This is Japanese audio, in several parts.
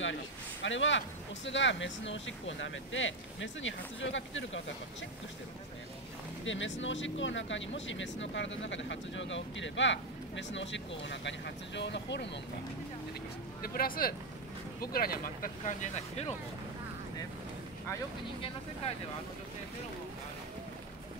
があります。あれはオスがメスのおしっこを舐めてメスに発情が来てるかどうかチェックしてるんですね。でメスのおしっこの中にもしメスの体の中で発情が起きればメスのおしっこの中に発情のホルモンが出てきます。でプラス僕らには全く関係ないフェロモンですね。あよく人間の世界ではあの女性フェロモンがある。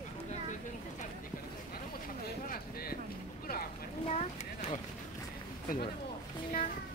あの女性フェロモンがって言い方ですあれも例え話で僕らはあんまり知れない。これでも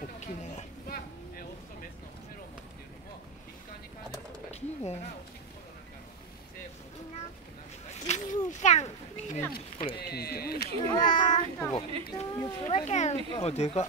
大きいねできるいいねちゃん。これ金ちゃん。ここ。あでかっ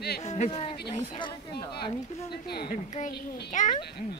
で、次に調べてん。だ。あ、見比べてる。グリちゃん。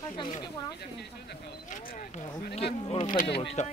母ちゃん。見てごらん。あ大きいほら書いてこれ来た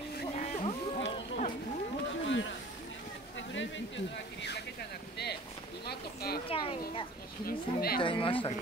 金ちゃん。だ。金ちゃん。いましたね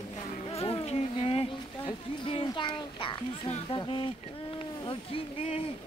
大きいね。大きいね。金ちゃん。いだね。大きいね。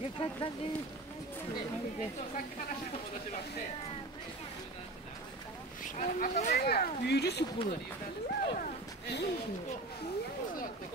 よかったね。さっき話を戻しまして、い。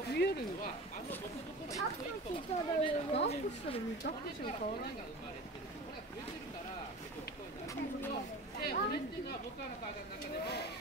見える。アップしたら。アップしたら見たってしか変わらない。僕らの体の中でも、